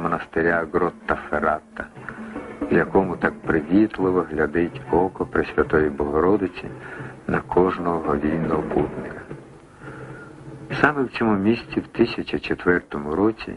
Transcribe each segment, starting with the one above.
монастиря Гротта Фератта, в якому так привітливо глядить око Пресвятої Богородиці на кожного говійного путника. Саме в цьому місці в 1004 році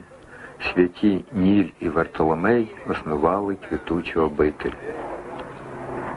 святі Ніль і Вартоломей основали квітучу обитель.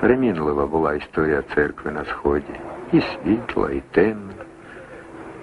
Перемінлива була історія церкви на сході, і світла, і темна,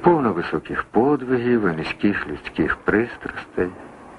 повна високих подвигів і низьких людських пристрастей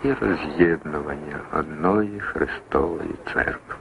і роз'єднування одної Христової церкви.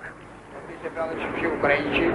Зібралися всі українці,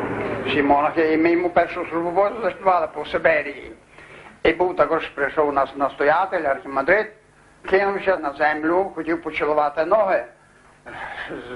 всі монахи, і ми йому першу службу заспівали по Сибирії. І був також прийшов у нас настоятель, архімандрит, кинувся на землю, хотів поцілувати ноги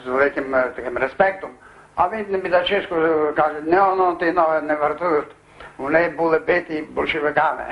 з великим е, таким респектом. А він не бідачисько каже, не воно ті ноги не вартують. Вони були биті большевиками.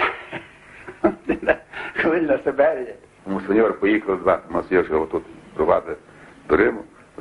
Коли на Сибирії. Монсеньор поїхав з вами, Монсеньор тут провадив до Риму,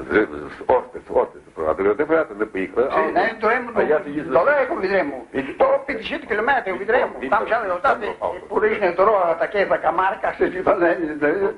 з Риму, з Орти, з Орти провадив. Ти брати, не поїхали. Чи не до Риму, а я тоді з- далеко від Риму. 150 кілометрів від Риму. Там взяли отати Там- порічна дорога, таке така марка, що ті.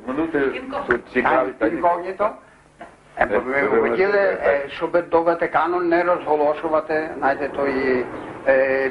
Минути тут цікаві. А, Інкогніто. Е, Ми хотіли, е, щоб до Ватикану не розголошувати, знаєте, тої е,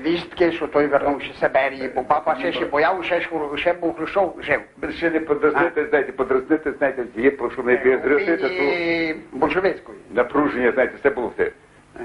вістки, що той вернувся з Сибирії, бо папа ще ще бояв, ще, ще був Хрущов жив. Ще не подразнити, знаєте, подразнити, знаєте, є про що не зростити, то І большевицької. напруження, знаєте, це було все.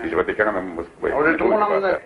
Між Ватиканом і Москвою. Тому нам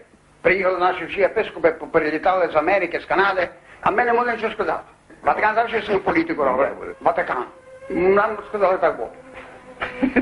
приїхали наші всі єпископи, перелітали з Америки, з Канади, а ми не могли нічого сказати. Ватикан завжди свою політику робить. Ватикан. Нам сказали так було.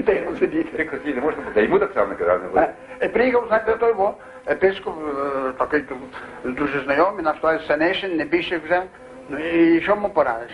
Тихо сидіти. Ти хотів, не можна буде. Йому так само не казав, не буде. Е, Приїхав, знаєте, той бо, епископ, е, такий дуже знайомий, наш Сенешин, небіжчик вже. Ну і що йому порадиш?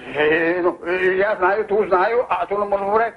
Ну, я знаю, ту знаю, а ту не можу говорити.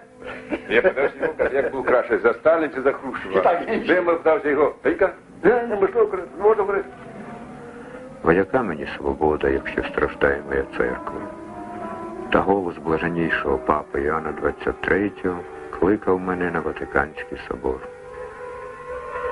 Я питався йому, як був краще, за Сталін чи за Хрущева? Так. Дима вдався його. Та й каже, «Е, неможливо, не можна говорити. Бо яка мені свобода, якщо страждає моя церква? Та голос блаженнішого папи Іоанна 23 кликав мене на Ватиканський собор.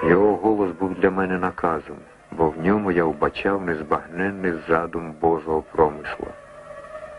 Його голос був для мене наказом, бо в ньому я вбачав незбагненний задум Божого промисла.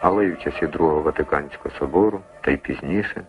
Але й в часі Другого Ватиканського собору, та й пізніше,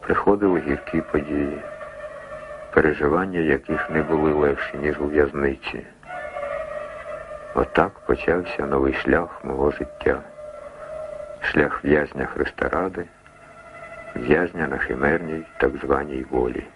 приходили гіркі події, переживання яких не були легші, ніж у в'язниці. Отак почався новий шлях мого життя. Шлях в'язня Христа Ради, в'язня на химерній так званій волі.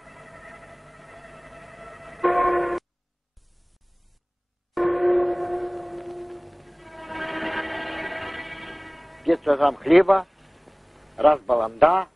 п'ять кілограм хліба, раз баланда,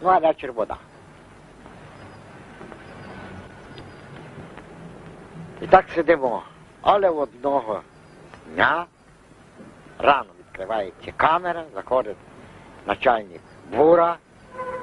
ну а вечір вода. І так сидимо. Але одного дня рано відкривається камера, заходить начальник бура,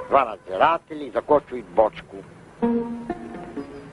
два надзирателі, закочують бочку.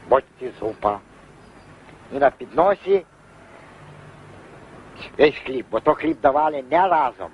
Бочці зупа. І на підносі весь хліб, бо то хліб давали не разом.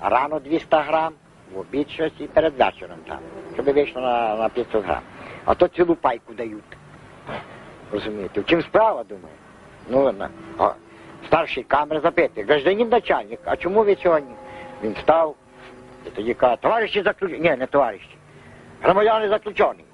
Рано 200 грам, в обід щось і перед вечором там, щоб вийшло на, на 500 грам. А то цілу пайку дають. Розумієте? В чим справа, думаю? Ну, на, а, старший камер запитує, гражданин начальник, а чому ви сьогодні? Він став і тоді каже, товариші заключені. Ні, не товариші. Громадяни заключені.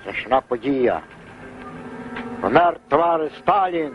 Страшна подія. Помер товариш Сталін.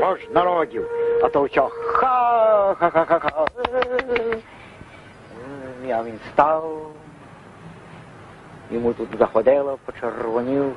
Вождь народів. А то все ха-ха-ха-ха-ха. А він став. Йому тут заходило, почервонів,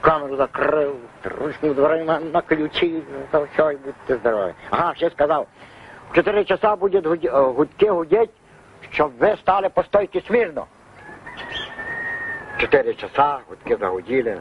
камеру закрив, трушнів дверима на ключі, то все, і будьте здорові. Ага, ще сказав, в чотири часа буде е, гудки гудеть, щоб ви стали по стойці смірно. Чотири часа гудки загуділи,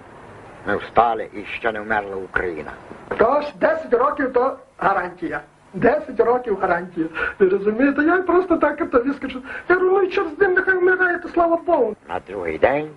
ми встали і ще не вмерла Україна. Тож 10 років то гарантія. 10 років гарантія. Ви розумієте? Я просто так то вискочу. Я говорю, ну чорт з ним, нехай вмирає, то слава Богу. На другий день,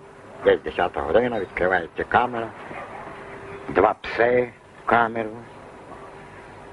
десь 10 година, відкривається камера, два пси в камеру,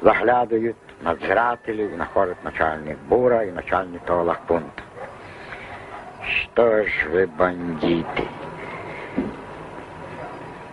заглядають надзирателів, знаходять начальник бура і начальник того лагпункту. Что ж вы бандиты?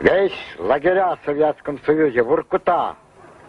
Весь лагеря в Советском Союзе, Воркута,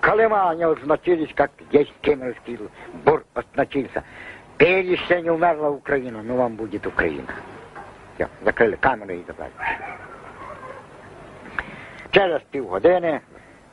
Колыма они означились, как здесь Кемеровский бур означился. Пели ще не умерла Україна, ну вам буде Україна. Все, закрили камеру і так далі. Через півгодини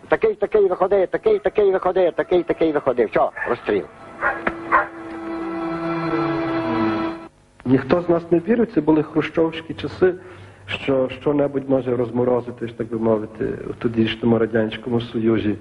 такий, такий виходить, такий, такий виходить, такий, такий виходить. Все, розстріл. Ніхто з нас не вірив, це були хрущовські часи, що що-небудь може розморозити, так би мовити, у тодішньому Радянському Союзі.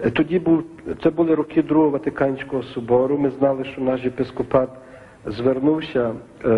Е, Тоді був, це були роки Другого Ватиканського собору. Ми знали, що наш єпископат звернувся е,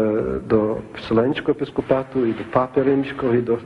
до Вселенського епископату і до Папи Римського, і до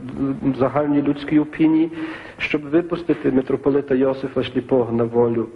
загальної людської опінії, щоб випустити митрополита Йосифа Шліпого на волю.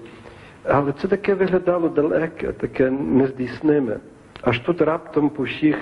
Але це таке виглядало далеке, таке нездійсниме. Аж тут раптом по всіх,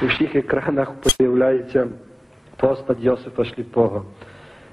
по всіх екранах появляється постать Йосифа Шліпого.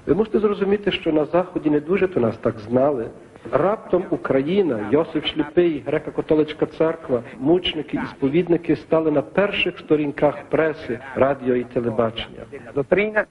Ви можете зрозуміти, що на Заході не дуже то нас так знали. Раптом Україна, Йосиф Шліпий, греко-католицька церква, мучники і сповідники стали на перших сторінках преси, радіо і телебачення. della dottrina,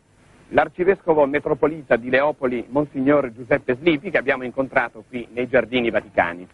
l'arcivescovo metropolita di Leopoli, Monsignor Giuseppe Slipi, che abbiamo incontrato qui nei giardini vaticani.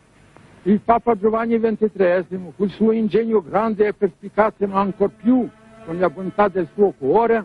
Il Papa Giovanni XXIII, col suo ingegno grande e perspicace, ma ancor più con la bontà del suo cuore,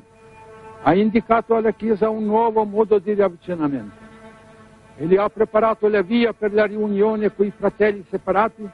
ha indicato alla Chiesa un nuovo modo di ravvicinamento e le ha preparato la via per la riunione con i fratelli separati?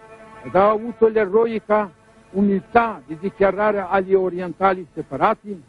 Ed ha avuto l'eroica umiltà di dichiarare agli orientali separati?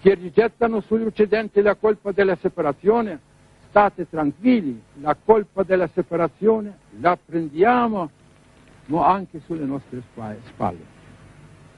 Che rigettano sugli occidenti la colpa della separazione, state tranquilli, la colpa della separazione la prendiamo ma anche sulle nostre spa- spalle.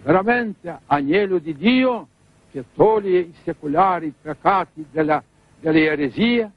Veramente agnello di Dio che toglie i secolari peccati della, delle eresie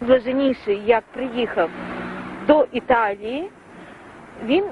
Блаженніший, як приїхав до Італії, він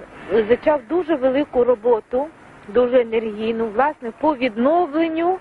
зачав дуже велику роботу, дуже енергійну, власне, по відновленню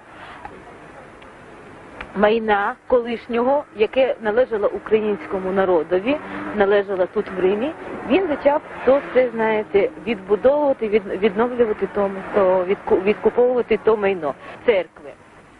майна колишнього, яке належало українському народові, належало тут в Римі. Він почав то все, знаєте, відбудовувати, від, відновлювати то, то відку- відкуповувати то майно церкви.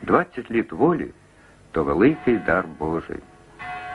20 літ волі то великий дар Божий,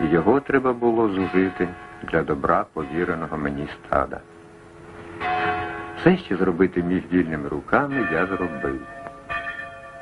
і його треба було зужити для добра повіреного мені стада. Все, що зробити міг вільними руками, я зробив.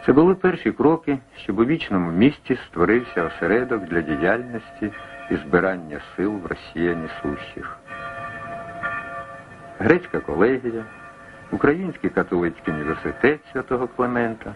Це були перші кроки, щоб у вічному місті створився осередок для діяльності і збирання сил в росіяні сущих. Грецька колегія, Український католицький університет святого Климента,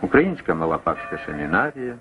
Українська Малопакська семінарія,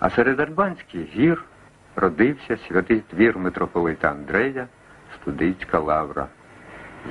а серед Арбанських гір родився святий твір митрополита Андрея Студицька лавра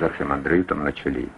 з архимандритом на чолі.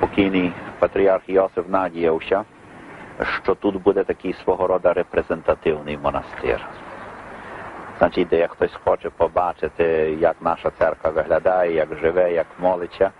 покійний патріарх Йосиф надіявся, що тут буде такий свого роду репрезентативний монастир. Значить, де як хтось хоче побачити, як наша церква виглядає, як живе, як молиться,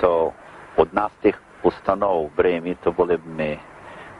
то одна з тих установ в Римі то були б ми,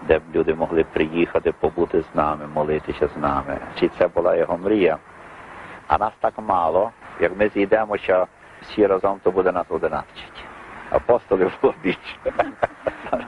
де б люди могли приїхати, побути з нами, молитися з нами. Чи це була його мрія? А нас так мало, як ми зійдемося всі разом, то буде нас одинадцять. Апостолів було більше.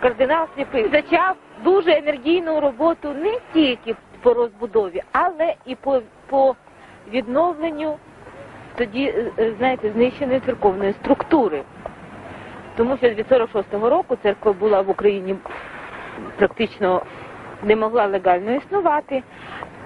Кардинал Сліпий зачав дуже енергійну роботу не тільки по розбудові, але і по, по відновленню тоді, е, е, знаєте, знищеної церковної структури. Тому що від 46-го року церква була в Україні практично не могла легально існувати.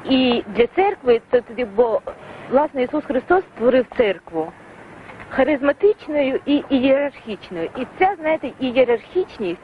І для церкви це тоді, бо власне Ісус Христос створив церкву харизматичною і ієрархічною. І ця, знаєте, ієрархічність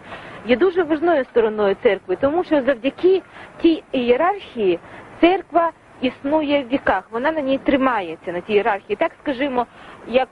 є дуже важливою стороною церкви, тому що завдяки тій ієрархії церква існує в віках, вона на ній тримається, на тій ієрархії. Так скажімо, як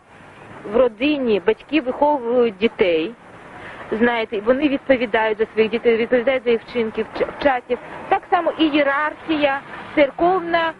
в родині батьки виховують дітей, знаєте, вони відповідають за своїх дітей, відповідають за їх вчинки, вч- вчать їх. Так само і ієрархія церковна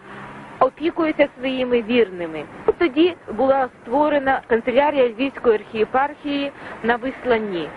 опікується своїми вірними. От Тоді була створена канцелярія Львівської архієпархії на висланні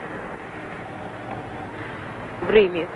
в Римі.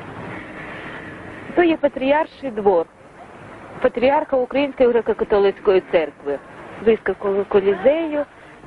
То є патріарший двор, патріарха Української греко-католицької церкви, близько колізею.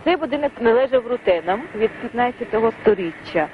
Цей будинок належав рутенам від 15 століття.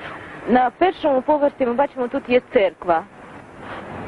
На першому поверсі ми бачимо, тут є церква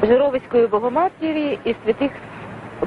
Жировицької Богоматері і святих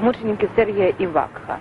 мучеників Сергія і Вакха.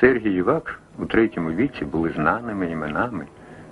Сергій і Вакш у третьому віці були знаними іменами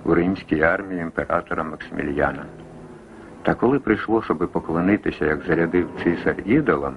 у римській армії імператора Максиміліяна. Та коли прийшло, щоби поклонитися, як зарядив цисар ідолам,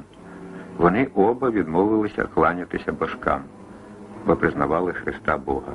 вони оба відмовилися кланятися божкам, бо признавали Христа Бога.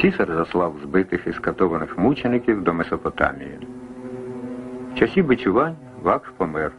Цісар заслав збитих і скатованих мучеників до Месопотамії. В часі бичувань Вакш помер,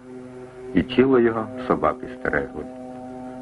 і тіло його собаки стерегли.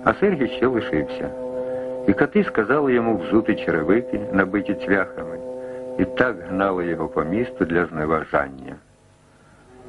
А Сергій ще лишився. І коти сказали йому взути черевики, набиті цвяхами, і так гнали його по місту для зневажання.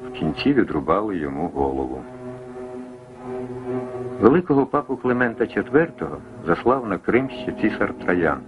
В кінці відрубали йому голову. Великого папу Климента IV заслав на Крим ще цісар Троян,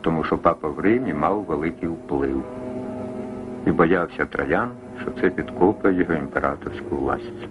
тому що папа в Римі мав великий вплив. І боявся Троян, що це підкопає його імператорську власть.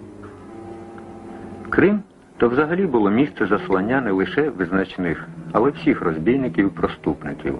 Крим то взагалі було місце заслання не лише визначних, але всіх розбійників і проступників,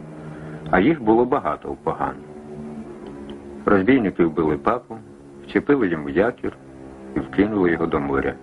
а їх було багато в поган. Розбійники вбили папу, вчепили йому якір і вкинули його до моря.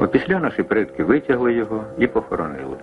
Опісля наші предки витягли його і похоронили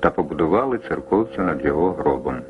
та побудували церковцю над його гробом.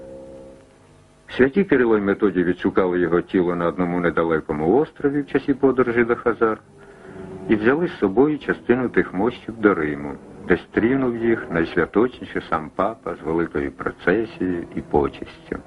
Святі Кирило й Методій відшукали його тіло на одному недалекому острові в часі подорожі до Хазар і взяли з собою частину тих мощів до Риму, де стрінув їх найсвяточніше сам папа з великою процесією і почестю.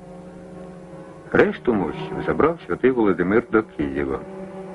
Решту мощів забрав святий Володимир до Києва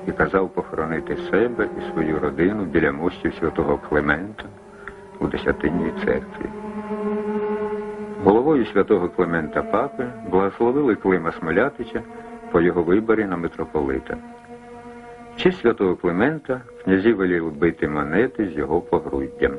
і казав похоронити себе і свою родину біля мощів святого Климента у Десятинній церкві. Головою святого Климента Папи благословили Клима Смолятича по його виборі на митрополита. В честь святого Климента князі веліли бити монети з його погруддям.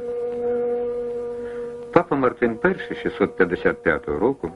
Папа Мартин І 655 року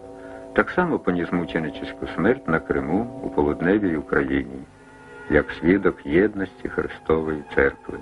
так само поніс мученическу смерть на Криму у полудневій Україні, як свідок єдності Христової Церкви.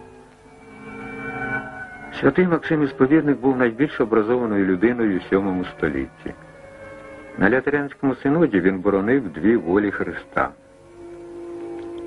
Святий Максим Ісповідник був найбільш образованою людиною у VII столітті. На Лятерянському синоді він боронив дві волі Христа.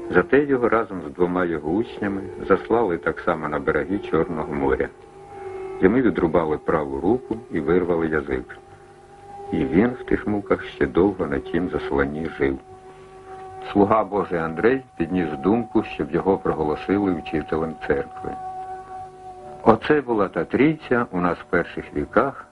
Зате його разом з двома його учнями заслали так само на береги Чорного моря. Йому відрубали праву руку і вирвали язик. І він в тих муках ще довго на тім засланні жив. Слуга Божий Андрей підніс думку, щоб його проголосили вчителем церкви. Оце була та трійця у нас в перших віках,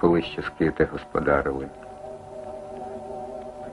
коли ще скити господарили.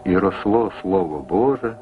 І росло Слово Боже,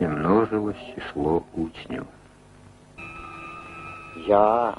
і множилось число учнів. Я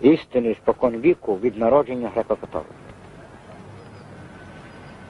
істинний спокон віку від народження греко-католика.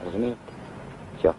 Розумієте? Все.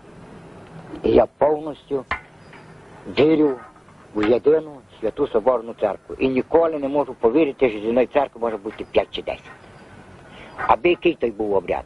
І я повністю вірю в єдину святу Соборну церкву. І ніколи не можу повірити, що з одної церкви може бути 5 чи 10. Аби який той був обряд.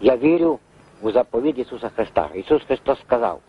Я вірю у заповідь Ісуса Христа. Ісус Христос сказав,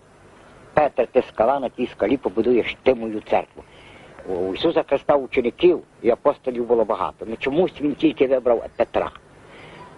Петр, ти скала, на тій скалі побудуєш ти мою церкву. У Ісуса Христа учеників і апостолів було багато. Ну чомусь він тільки вибрав Петра.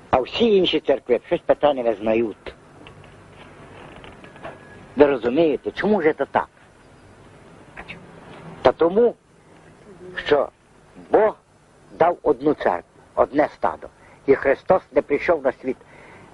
А всі інші церкви щось Петра не визнають. Ви розумієте, чому ж це так? Та тому, що Бог дав одну церкву, одне стадо. І Христос не прийшов на світ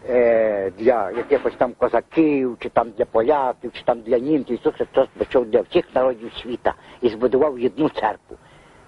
е, для якихось там козаків, чи там для поляків, чи там для німців. Ісус Христос прийшов для всіх народів світа і збудував одну церкву.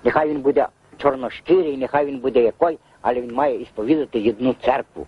Нехай він буде чорношкірий, нехай він буде якой, але він має ісповідати одну церкву.